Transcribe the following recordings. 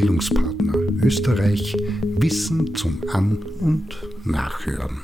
Bildungspartner Österreich Wissen zum An- und Nachhören.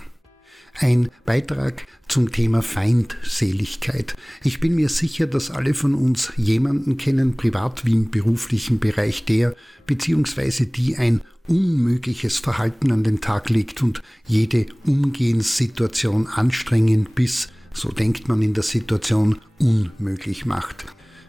Ein Beitrag zum Thema Feindseligkeit. Ich bin mir sicher, dass alle von uns jemanden kennen, privat wie im beruflichen Bereich, der bzw. die ein unmögliches Verhalten an den Tag legt und jede Umgehenssituation anstrengend bis, so denkt man in der Situation, unmöglich macht.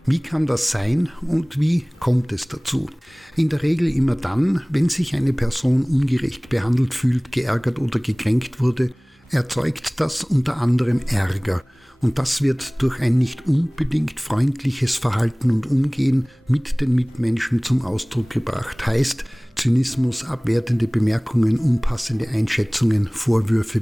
Wie kann das sein und wie kommt es dazu? In der Regel immer dann, wenn sich eine Person ungerecht behandelt fühlt, geärgert oder gekränkt wurde, erzeugt das unter anderem Ärger. Und das wird durch ein nicht unbedingt freundliches Verhalten und Umgehen mit den Mitmenschen zum Ausdruck gebracht. Heißt, Zynismus, abwertende Bemerkungen, unpassende Einschätzungen, Vorwürfe,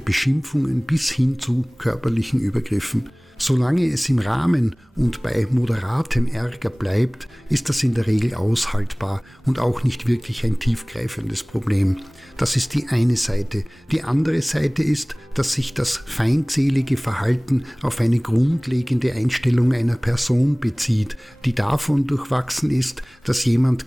Beschimpfungen bis hin zu körperlichen Übergriffen. Solange es im Rahmen und bei moderatem Ärger bleibt, ist das in der Regel aushaltbar und auch nicht wirklich ein tiefgreifendes Problem. Das ist die eine Seite. Die andere Seite ist, dass sich das feindselige Verhalten auf eine grundlegende Einstellung einer Person bezieht, die davon durchwachsen ist, dass jemand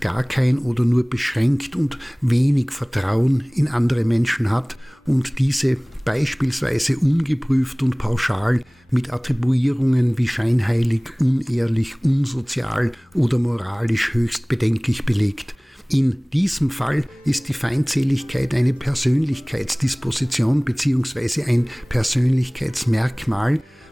gar kein oder nur beschränkt und wenig Vertrauen in andere Menschen hat und diese beispielsweise ungeprüft und pauschal mit Attribuierungen wie scheinheilig, unehrlich, unsozial oder moralisch höchst bedenklich belegt. In diesem Fall ist die Feindseligkeit eine Persönlichkeitsdisposition bzw. ein Persönlichkeitsmerkmal,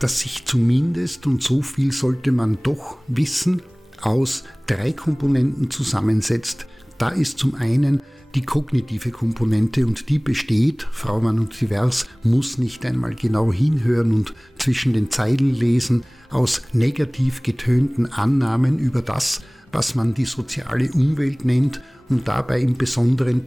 das sich zumindest, und so viel sollte man doch wissen, aus drei Komponenten zusammensetzt. Da ist zum einen die kognitive Komponente und die besteht, Fraumann und Divers muss nicht einmal genau hinhören und zwischen den Zeilen lesen, aus negativ getönten Annahmen über das, was man die soziale Umwelt nennt und dabei im Besonderen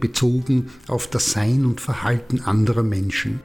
bezogen auf das Sein und Verhalten anderer Menschen.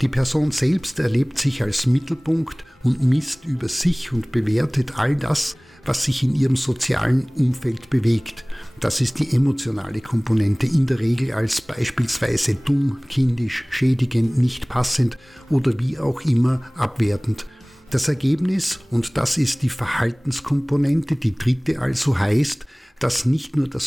Die Person selbst erlebt sich als Mittelpunkt und misst über sich und bewertet all das, was sich in ihrem sozialen Umfeld bewegt. Das ist die emotionale Komponente, in der Regel als beispielsweise dumm, kindisch, schädigend, nicht passend oder wie auch immer abwertend das Ergebnis, und das ist die Verhaltenskomponente, die dritte also heißt, dass nicht nur das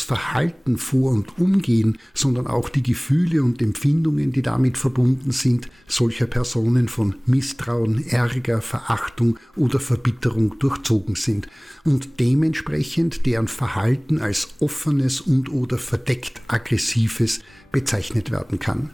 Verhalten vor und umgehen, sondern auch die Gefühle und Empfindungen, die damit verbunden sind, solcher Personen von Misstrauen, Ärger, Verachtung oder Verbitterung durchzogen sind und dementsprechend deren Verhalten als offenes und oder verdeckt aggressives bezeichnet werden kann.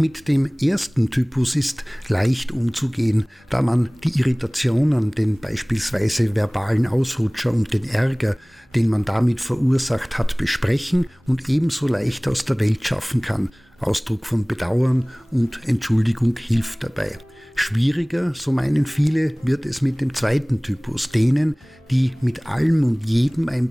Mit dem ersten Typus ist leicht umzugehen, da man die Irritationen, den beispielsweise verbalen Ausrutscher und den Ärger, den man damit verursacht hat, besprechen und ebenso leicht aus der Welt schaffen kann. Ausdruck von Bedauern und Entschuldigung hilft dabei. Schwieriger, so meinen viele, wird es mit dem zweiten Typus, denen, die mit allem und jedem ein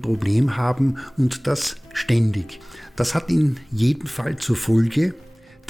Problem haben und das ständig. Das hat in jedem Fall zur Folge,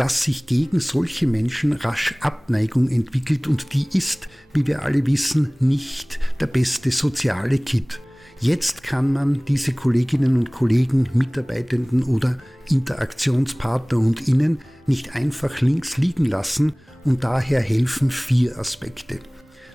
dass sich gegen solche Menschen rasch Abneigung entwickelt und die ist, wie wir alle wissen, nicht der beste soziale Kit. Jetzt kann man diese Kolleginnen und Kollegen, Mitarbeitenden oder Interaktionspartner und Innen nicht einfach links liegen lassen und daher helfen vier Aspekte.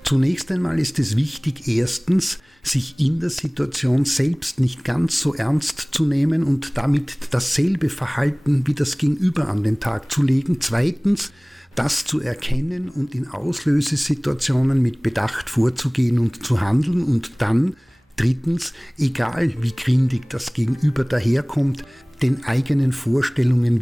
Zunächst einmal ist es wichtig, erstens, sich in der Situation selbst nicht ganz so ernst zu nehmen und damit dasselbe Verhalten wie das Gegenüber an den Tag zu legen. Zweitens, das zu erkennen und in Auslösesituationen mit Bedacht vorzugehen und zu handeln und dann drittens, egal wie grindig das Gegenüber daherkommt, den eigenen Vorstellungen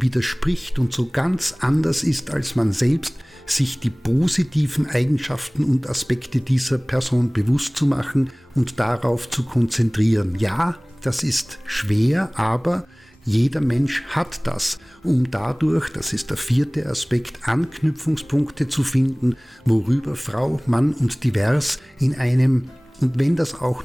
widerspricht und so ganz anders ist als man selbst, sich die positiven Eigenschaften und Aspekte dieser Person bewusst zu machen und darauf zu konzentrieren. Ja, das ist schwer, aber jeder Mensch hat das, um dadurch, das ist der vierte Aspekt, Anknüpfungspunkte zu finden, worüber Frau, Mann und divers in einem, und wenn das auch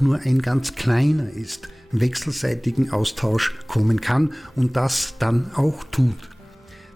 nur ein ganz kleiner ist, wechselseitigen Austausch kommen kann und das dann auch tut.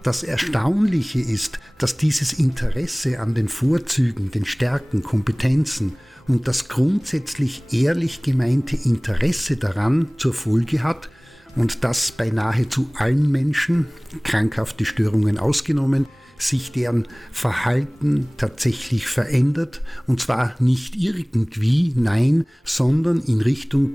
Das Erstaunliche ist, dass dieses Interesse an den Vorzügen, den Stärken, Kompetenzen und das grundsätzlich ehrlich gemeinte Interesse daran zur Folge hat, und das bei nahezu allen Menschen, krankhafte Störungen ausgenommen, sich deren Verhalten tatsächlich verändert, und zwar nicht irgendwie, nein, sondern in Richtung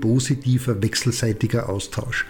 positiver wechselseitiger Austausch.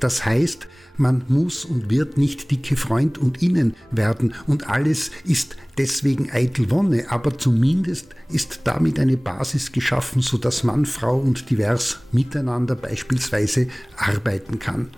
Das heißt, man muss und wird nicht dicke Freund und Innen werden und alles ist deswegen eitel Wonne, aber zumindest ist damit eine Basis geschaffen, sodass Mann, Frau und divers miteinander beispielsweise arbeiten kann.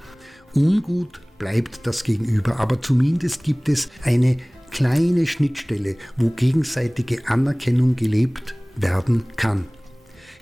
Ungut bleibt das Gegenüber, aber zumindest gibt es eine kleine Schnittstelle, wo gegenseitige Anerkennung gelebt werden kann.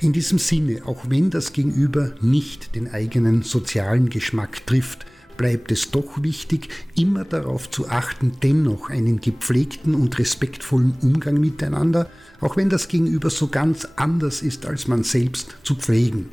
In diesem Sinne, auch wenn das Gegenüber nicht den eigenen sozialen Geschmack trifft, bleibt es doch wichtig, immer darauf zu achten, dennoch einen gepflegten und respektvollen Umgang miteinander, auch wenn das Gegenüber so ganz anders ist als man selbst, zu pflegen.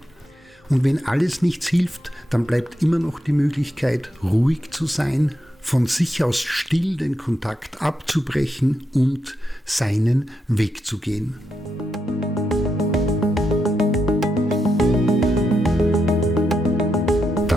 Und wenn alles nichts hilft, dann bleibt immer noch die Möglichkeit, ruhig zu sein, von sich aus still den Kontakt abzubrechen und seinen Weg zu gehen.